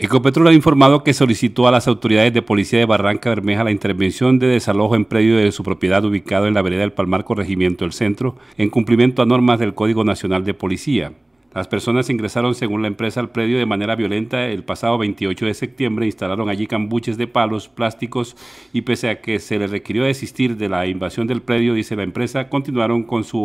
Ecopetrol ha informado que solicitó a las autoridades de policía de Barranca Bermeja la intervención de desalojo en predio de su propiedad ubicado en la vereda del Palmar Corregimiento del Centro, en cumplimiento a normas del Código Nacional de Policía. Las personas ingresaron según la empresa al predio de manera violenta el pasado 28 de septiembre, instalaron allí cambuches de palos, plásticos y pese a que se les requirió desistir de la invasión del predio, dice la empresa, continuaron con su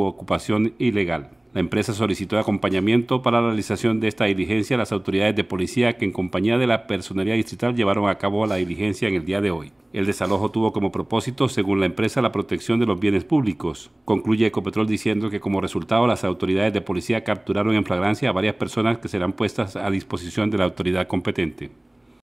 ocupación ilegal. La empresa solicitó acompañamiento para la realización de esta diligencia a las autoridades de policía que en compañía de la personería distrital llevaron a cabo la diligencia en el día de hoy. El desalojo tuvo como propósito, según la empresa, la protección de los bienes públicos. Concluye Ecopetrol diciendo que como resultado las autoridades de policía capturaron en flagrancia a varias personas que serán puestas a disposición de la autoridad competente.